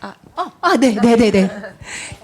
아, 어, 아, 네, 네, 네, 네.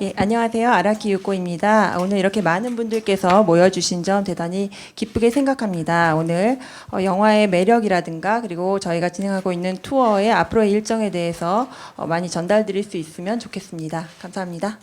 예, 안녕하세요. 아라키 유코입니다. 오늘 이렇게 많은 분들께서 모여주신 점 대단히 기쁘게 생각합니다. 오늘 어, 영화의 매력이라든가 그리고 저희가 진행하고 있는 투어의 앞으로의 일정에 대해서 어, 많이 전달드릴 수 있으면 좋겠습니다. 감사합니다.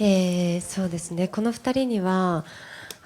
えーそうですねこの2人には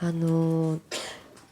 あの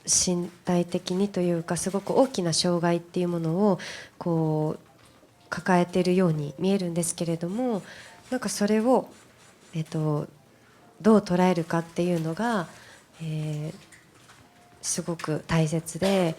身体的にというかすごく大きな障害っていうものをこう 抱えているように見えるんですけれどもなんかそれを、えっとどう捉えるかっていうのが、えーすごく大切で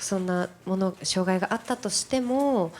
そんなもの障害があったとしても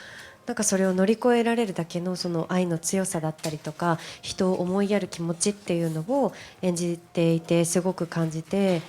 なんかそれを乗り越えられるだけのその愛の強さだったりとか人を思いやる気持ちっていうのを演じていてすごく感じて、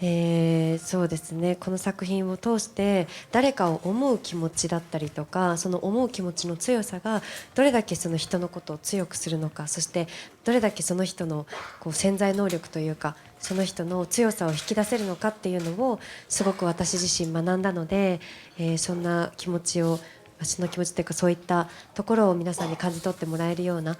えーそうですねこの作品を通して誰かを思う気持ちだったりとかその思う気持ちの強さがどれだけその人のことを強くするのかそしてどれだけその人のこう潜在能力というかその人の強さを引き出せるのかっていうのをすごく私自身学んだので、えーそんな気持ちを私の気持ちというかそういったところを皆さんに感じ取ってもらえるような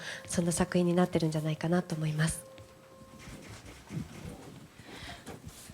そんな作品になってるんじゃないかなと思います。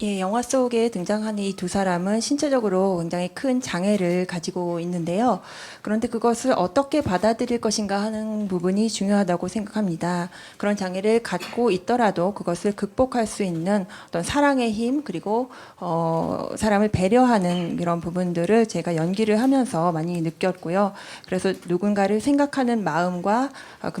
예, 영화 속에 등장하는 이 두 사람은 신체적으로 굉장히 큰 장애를 가지고 있는데요. 그런데 그것을 어떻게 받아들일 것인가 하는 부분이 중요하다고 생각합니다. 그런 장애를 갖고 있더라도 그것을 극복할 수 있는 어떤 사랑의 힘 그리고 어, 사람을 배려하는 이런 부분들을 제가 연기를 하면서 많이 느꼈고요. 그래서 누군가를 생각하는 마음과 어, 그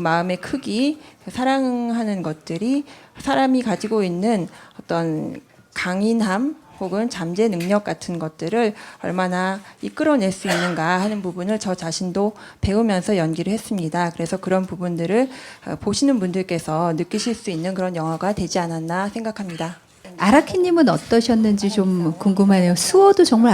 마음의 크기, 사랑하는 것들이 사람이 가지고 있는 어떤 강인함 혹은 잠재 능력 같은 것들을 얼마나 이끌어낼 수 있는가 하는 부분을 저 자신도 배우면서 연기를 했습니다. 그래서 그런 부분들을 어, 보시는 분들께서 느끼실 수 있는 그런 영화가 되지 않았나 생각합니다. 아라키님은 어떠셨는지 좀 궁금하네요. 수어도 정말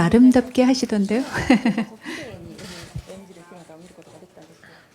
아름답게 하시던데요.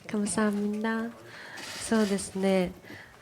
감사합니다そうですね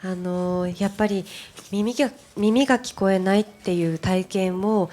あのやっぱり耳が耳が聞こえないっていう体験を、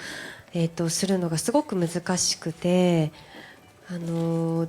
えー、とするのがすごく難しくてあの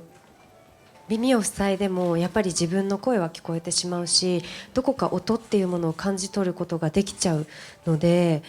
耳を塞いでもやっぱり自分の声は聞こえてしまうしどこか音っていうものを感じ取ることができちゃうので、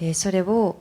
えーそれを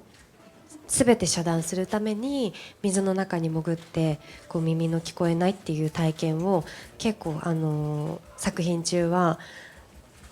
全て遮断するために水の中に潜ってこう耳の聞こえないっていう体験を結構あの作品中は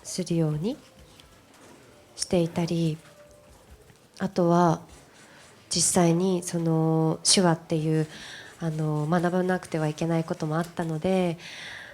するようにしていたりあとは実際にその手話っていうあの学ばなくてはいけないこともあったので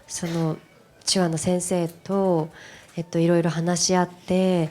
その手話の先生と、えっと、いろいろ話し合って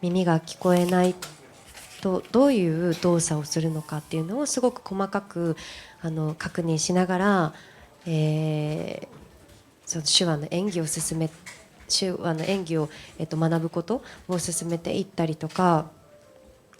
耳が聞こえないとどういう動作をするのかっていうのをすごく細かくあの確認しながら、えーその手話の演技を進め手話の演技を、えっと、学ぶことを進めていったりとか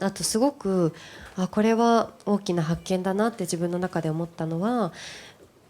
あとすごくあこれは大きな発見だなって自分の中で思ったのは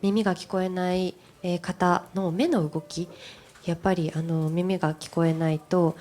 耳が聞こえない方の目の動き。やっぱりあの耳が聞こえないと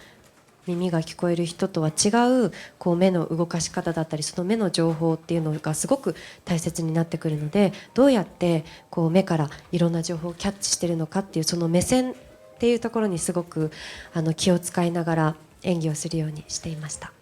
耳が聞こえる人とは違うこう目の動かし方だったりその目の情報っていうのがすごく大切になってくるのでどうやってこう目からいろんな情報をキャッチしてるのかっていうその目線っていうところにすごくあの気を使いながら演技をするようにしていました。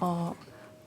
어,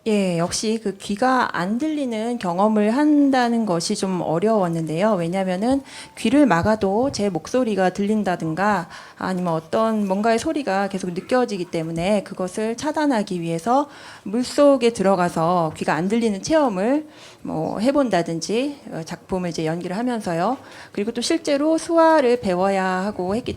예, 역시 그 귀가 안 들리는 경험을 한다는 것이 좀 어려웠는데요. 왜냐하면은 귀를 막아도 제 목소리가 들린다든가 아니면 어떤 뭔가의 소리가 계속 느껴지기 때문에 그것을 차단하기 위해서 물 속에 들어가서 귀가 안 들리는 체험을 뭐 해본다든지 어, 작품을 이제 연기를 하면서요. 그리고 또 실제로 수화를 배워야 하고 했기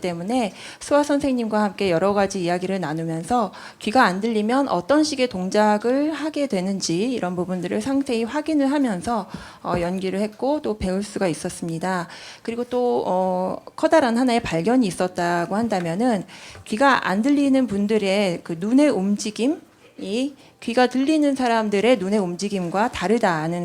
때문에 수화 선생님과 함께 여러 가지 이야기를 나누면서 귀가 안 들리면 어떤 식의 동작을 하게 되는지 이런 부분들을 상세히 확인을 하면서 어, 연기를 했고 또 배울 수가 있었습니다. 그리고 또 어, 커다란 하나의 발견이 있었다고 한다면은 귀가 안 들리는 분들의 그 눈의 움직임 이 귀가 들리는 사람들의 눈의 움직임과 다르다는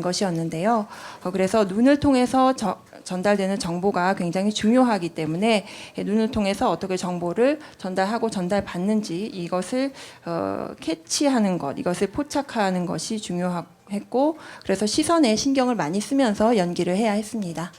것이었는데요. 어, 그래서 눈을 통해서 저- 전달되는 정보가 굉장히 중요하기 때문에 예, 눈을 통해서 어떻게 정보를 전달하고 전달받는지 이것을 어, 캐치하는 것, 이것을 포착하는 것이 중요했고 그래서 시선에 신경을 많이 쓰면서 연기를 해야 했습니다.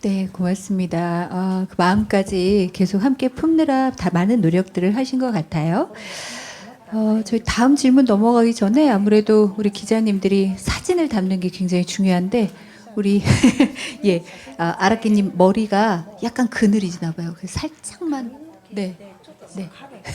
네, 고맙습니다. 아, 그 마음까지 계속 함께 품느라 다 많은 노력들을 하신 것 같아요. 어, 저희 다음 질문 넘어가기 전에 아무래도 우리 기자님들이 사진을 담는 게 굉장히 중요한데 우리 예 아, 아라키님 머리가 약간 그늘이지나 봐요. 그래서 살짝만 네. 네.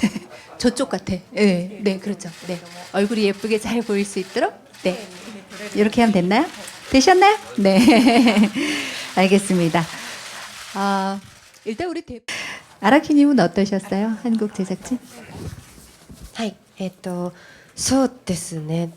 저쪽 같아. 네, 네, 그렇죠. 네. 얼굴이 예쁘게 잘 보일 수 있도록. 네. 이렇게 하면 됐나요? 되셨나요? 네. 알겠습니다. 아, 일단 우리 대... 아라키님은 어떠셨어요? 한국 제작진? はいえっ、とそうですね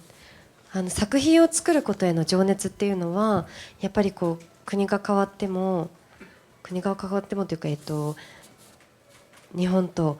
あの作品を作ることへの情熱っていうのはやっぱりこう国が変わっても国が変わってもというかえっ、と日本と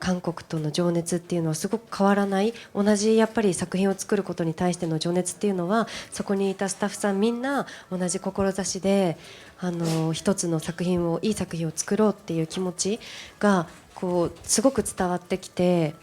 韓国との情熱っていうのはすごく変わらない。同じやっぱり作品を作ることに対しての情熱っていうのはそこにいたスタッフさんみんな同じ志であの一つの作品をいい作品を作ろうっていう気持ちがこうすごく伝わってきて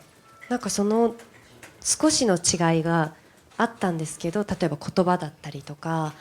なんかその少しの違いがあったんですけど例えば言葉だったりとか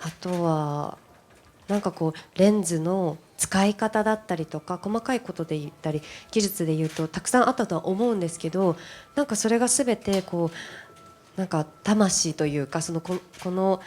あとはなんかこうレンズの使い方だったりとか細かいことで言ったり技術で言うとたくさんあったとは思うんですけどなんかそれが全てこうなんか魂というかそのここの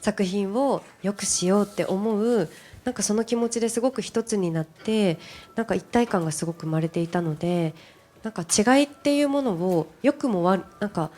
作品を良くしようって思うなんかその気持ちですごく一つになってなんか一体感がすごく生まれていたのでなんか違いっていうものを良くも悪なんか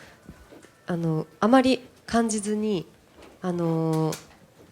あのあまり感じずにあの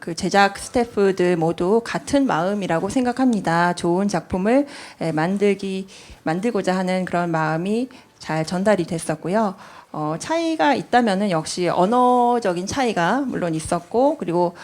그 제작 스태프들 모두 같은 마음이라고 생각합니다. 좋은 작품을 예, 만들기 만들고자 하는 그런 마음이 잘 전달이 됐었고요. 어, 차이가 있다면은 역시 언어적인 차이가 물론 있었고 그리고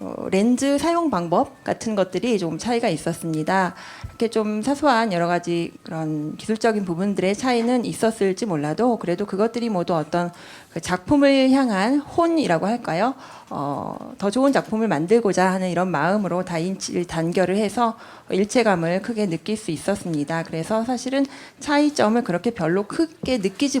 어, 렌즈 사용 방법 같은 것들이 좀 차이가 있었습니다. 이렇게 좀 사소한 여러 가지 그런 기술적인 부분들의 차이는 있었을지 몰라도 그래도 그것들이 모두 어떤 그 작품을 향한 혼이라고 할까요? 어, 더 좋은 작품을 만들고자 하는 이런 마음으로 다인질 단결을 해서 일체감을 크게 느낄 수 있었습니다. 그래서 사실은 차이점을 그렇게 별로 크게 느끼지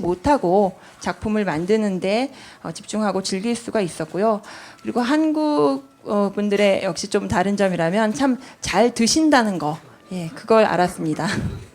못하고 작품을 만드는데 어, 집중하고 즐길 수가 있었고요. 그리고 한국 어, 분들의 역시 좀 다른 점이라면 참 잘 드신다는 거, 예, 그걸 알았습니다.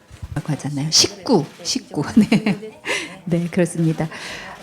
하잖아요. 식구, 식구. 네, 네 그렇습니다.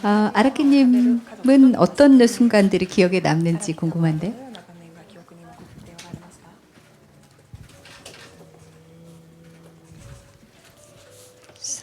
아, 아라키님은 어떤 순간들이 기억에 남는지 궁금한데.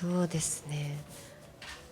そうですね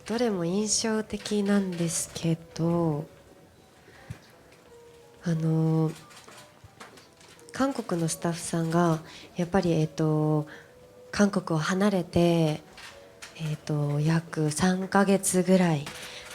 どれも印象的なんですけどあの韓国のスタッフさんがやっぱり、えっと韓国を離れて、えっと約3ヶ月ぐらい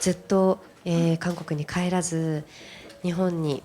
ずっと、えー韓国に帰らず日本に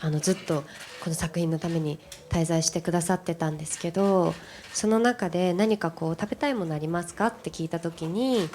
あのずっとこの作品のために滞在してくださってたんですけどその中で何かこう食べたいものありますかって聞いた時に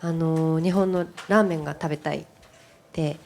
あの日本のラーメンが食べたいって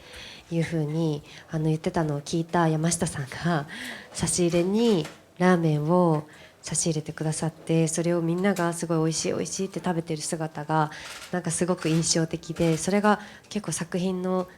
いうふうにあの言ってたのを聞いた山下さんが差し入れにラーメンを差し入れてくださってそれをみんながすごい美味しい美味しいって食べてる姿がなんかすごく印象的でそれが結構作品の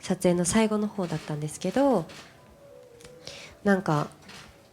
撮影の最後の方だったんですけどなんか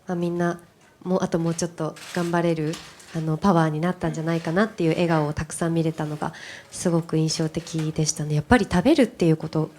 あみんなもうあともうちょっと頑張れるあのパワーになったんじゃないかなっていう笑顔をたくさん見れたのがすごく印象的でしたねやっぱり食べるっていうこと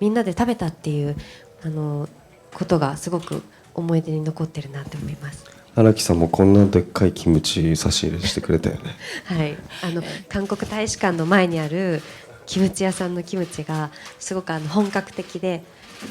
みんなで食べたっていうあのことがすごく思い出に残ってるなって思います。荒木さんもこんなでっかいキムチ差し入れしてくれたよねはい、あの韓国大使館の前にあるキムチ屋さんのキムチがすごくあの本格的で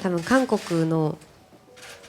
多分韓国の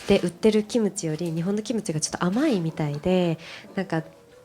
で売ってるキムチより日本のキムチがちょっと甘いみたいでなんか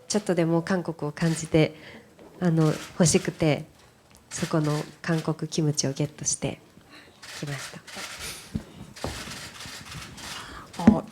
ちょっとでも韓国を感じてあの欲しくてそこの韓国キムチをゲットしてきました。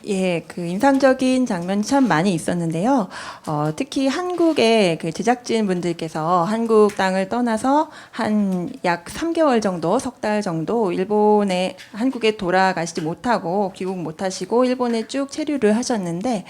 예, 그 인상적인 장면이 참 많이 있었는데요. 어, 특히 한국의 그 제작진 분들께서 한국 땅을 떠나서 한 약 3개월 정도, 석 달 정도 일본에, 한국에 돌아가시지 못하고 귀국 못하시고 일본에 쭉 체류를 하셨는데,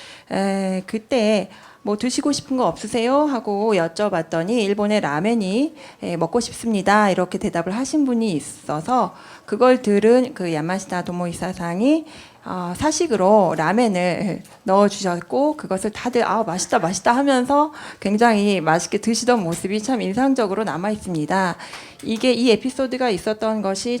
에, 그때 뭐 드시고 싶은 거 없으세요? 하고 여쭤봤더니 일본의 라멘이 에, 먹고 싶습니다. 이렇게 대답을 하신 분이 있어서 그걸 들은 그 야마시타 도모이사상이 어, 사식으로 라멘을 넣어주셨고 그것을 다들 아 맛있다 맛있다 하면서 굉장히 맛있게 드시던 모습이 참 인상적으로 남아 있습니다. 이게 이 에피소드가 있었던 것이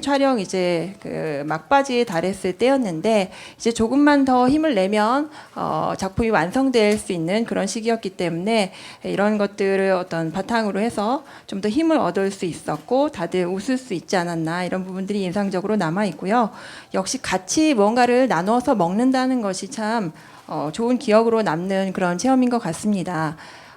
촬영 이제 그 막바지에 달했을 때였는데 이제 조금만 더 힘을 내면 어, 작품이 완성될 수 있는 그런 시기였기 때문에 이런 것들을 어떤 바탕으로 해서 좀 더 힘을 얻을 수 있었고 다들 웃을 수 있지 않았나 이런 부분들이 인상적으로 남아 있고요. 역시 같이 뭔가를 나눠서 먹는다는 것이 참 어, 좋은 기억으로 남는 그런 체험인 것 같습니다.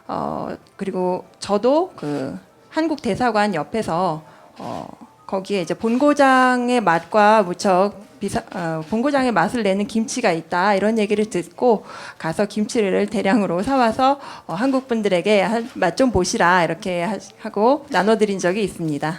어, 그리고 저도 그 한국 대사관 옆에서 어, 거기에 이제 본고장의 맛과 무척 비사, 어, 본고장의 맛을 내는 김치가 있다 이런 얘기를 듣고 가서 김치를 대량으로 사와서 어, 한국 분들에게 맛 좀 보시라 이렇게 하- 하고 나눠드린 적이 있습니다.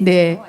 네.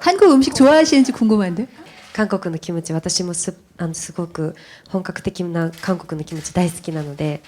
한국 음식 좋아하시는지 궁금한데. 韓国のキムチ私もす あのすごく本格的な韓国のキムチ大好きなので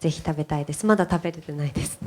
ぜひ食べたいですまだ食べれてないです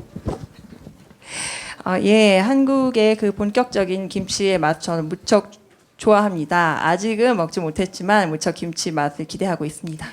어, 예, 한국의 그 본격적인 김치의 맛 저는 무척 좋아합니다. 아직은 먹지 못했지만 무척 김치 맛을 기대하고 있습니다.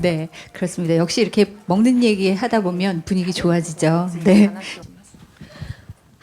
네, 그렇습니다. 역시 이렇게 먹는 얘기 하다 보면 분위기 좋아지죠. 네.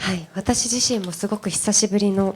はい私自身もすごく久しぶりの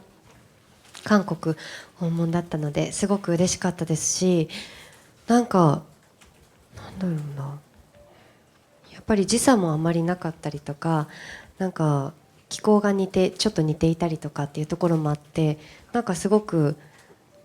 韓国訪問だったのですごく嬉しかったですしなんかなんだろうなやっぱり時差もあまりなかったりとかなんか気候が似てちょっと似ていたりとかっていうところもあってなんかすごく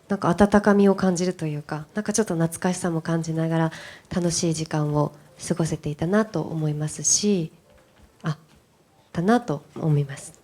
なんか温かみを感じるというかなんかちょっと懐かしさも感じながら楽しい時間を過ごせていたなと思いますしあだなと思います。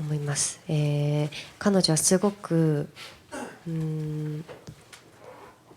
思います、えー彼女はすごくうん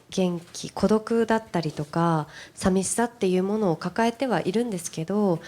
元気孤独だったりとか寂しさっていうものを抱えてはいるんですけど、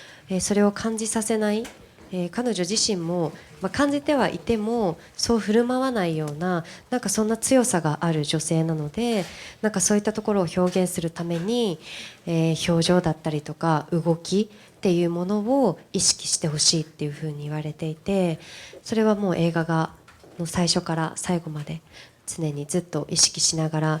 えーそれを感じさせない、えー彼女自身も、まあ、感じてはいてもそう振る舞わないようななんかそんな強さがある女性なのでなんかそういったところを表現するために、えー表情だったりとか動きっていうものを意識してほしいっていうふうに言われていてそれはもう映画がの最初から最後まで常にずっと意識しながら、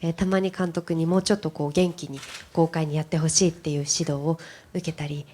えーたまに監督にもうちょっとこう元気に豪快にやってほしいっていう指導を受けたり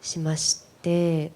しまして、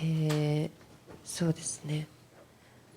えーそうですね。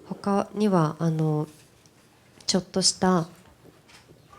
他にはあのちょっとした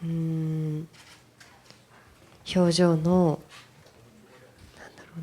うん表情の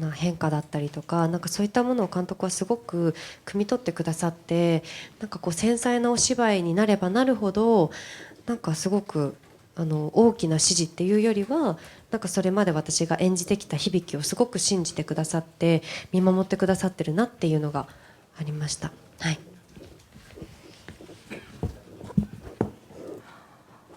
な変化だったりとかなんかそういったものを監督はすごく汲み取ってくださってなんかこう繊細なお芝居になればなるほどなんかすごくあの大きな指示っていうよりはなんかそれまで私が演じてきた響きをすごく信じてくださって見守ってくださってるなっていうのがありました。はい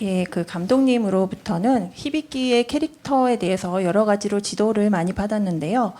예, 그 감독님으로부터는 히비키의 캐릭터에 대해서 여러 가지로 지도를 많이 받았는데요.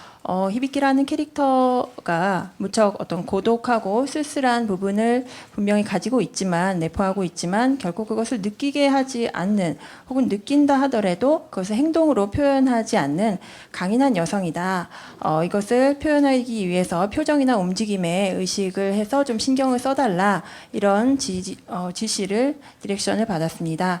어, 히비키라는 캐릭터가 무척 어떤 고독하고 쓸쓸한 부분을 분명히 가지고 있지만 내포하고 있지만 결국 그것을 느끼게 하지 않는 혹은 느낀다 하더라도 그것을 행동으로 표현하지 않는 강인한 여성이다. 어, 이것을 표현하기 위해서 표정이나 움직임에 의식을 해서 좀 신경을 써달라 이런 지, 어, 지시를 디렉션을 받았습니다.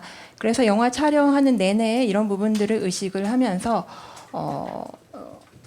그래서 영화 촬영하는 내내 이런 부분들을 의식을 하면서 어,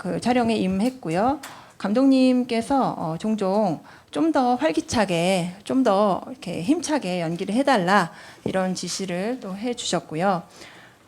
그 촬영에 임했고요. 감독님께서 어, 종종 좀 더 활기차게, 좀 더 이렇게 힘차게 연기를 해달라 이런 지시를 또 해주셨고요.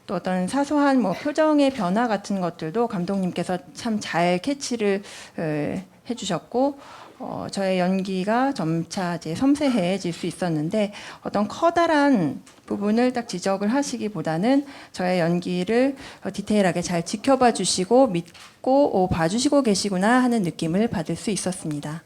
또 어떤 사소한 뭐 표정의 변화 같은 것들도 감독님께서 참 잘 캐치를 에, 해주셨고 어, 저의 연기가 점차 이제 섬세해질 수 있었는데 어떤 커다란 부분을 딱 지적을 하시기보다는 저의 연기를 어, 디테일하게 잘 지켜봐 주시고 믿고 어, 봐주시고 계시구나 하는 느낌을 받을 수 있었습니다.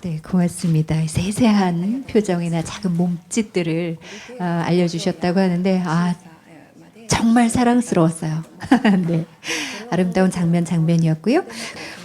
네, 고맙습니다. 세세한 표정이나 작은 몸짓들을 어, 알려주셨다고 하는데 아 정말 사랑스러웠어요. 네, 아름다운 장면 장면이었고요.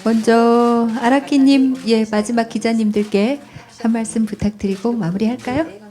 먼저 아라키님, 예 마지막 기자님들께 한 말씀 부탁드리고 마무리할까요?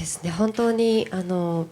ですね。本当にあの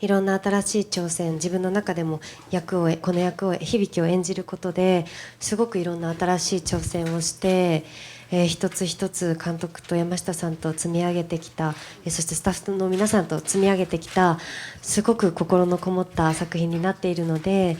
いろんな新しい挑戦自分の中でも役をこの役を響を演じることですごくいろんな新しい挑戦をして、えー一つ一つ監督と山下さんと積み上げてきた、えーそしてスタッフの皆さんと積み上げてきたすごく心のこもった作品になっているので、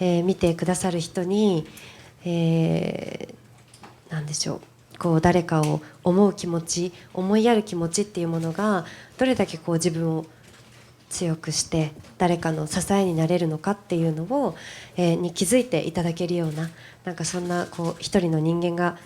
えー見てくださる人に、えーなんでしょうこう誰かを思う気持ち思いやる気持ちっていうものがどれだけこう自分を強くして誰かの支えになれるのかっていうのを、えーに気づいていただけるようななんかそんなこう一人の人間が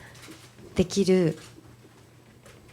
できる、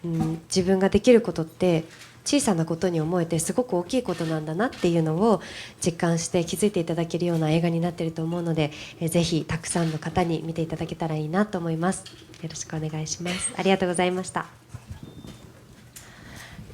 うん、自分ができることって小さなことに思えてすごく大きいことなんだなっていうのを実感して気づいていただけるような映画になってると思うので、えーぜひたくさんの方に見ていただけたらいいなと思います。よろしくお願いします。ありがとうございました。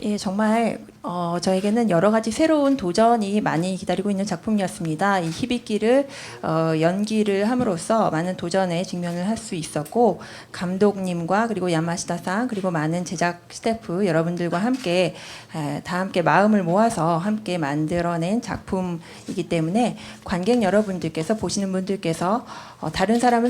예, 정말 어, 저에게는 여러 가지 새로운 도전이 많이 기다리고 있는 작품이었습니다. 이 히비키를 어, 연기를 함으로써 많은 도전에 직면을 할 수 있었고 감독님과 그리고 야마시다상 그리고 많은 제작 스태프 여러분들과 함께 에, 다 함께 마음을 모아서 함께 만들어낸 작품이기 때문에 관객 여러분들께서 보시는 분들께서 어, 다른 사람을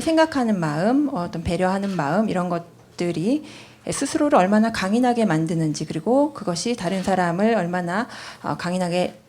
생각하는 마음, 어, 어떤 배려하는 마음 이런 것들이 스스로를 얼마나 강인하게 만드는지 그리고 그것이 다른 사람을 얼마나 어, 강인하게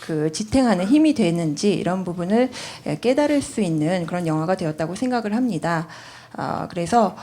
그 지탱하는 힘이 되는지 이런 부분을 예, 깨달을 수 있는 그런 영화가 되었다고 생각을 합니다. 어, 그래서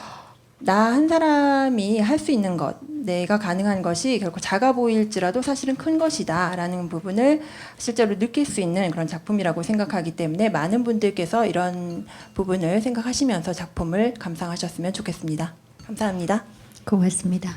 나 한 사람이 할 수 있는 것, 내가 가능한 것이 결코 작아 보일지라도 사실은 큰 것이다 라는 부분을 실제로 느낄 수 있는 그런 작품이라고 생각하기 때문에 많은 분들께서 이런 부분을 생각하시면서 작품을 감상하셨으면 좋겠습니다. 감사합니다. 고맙습니다.